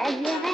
I wanna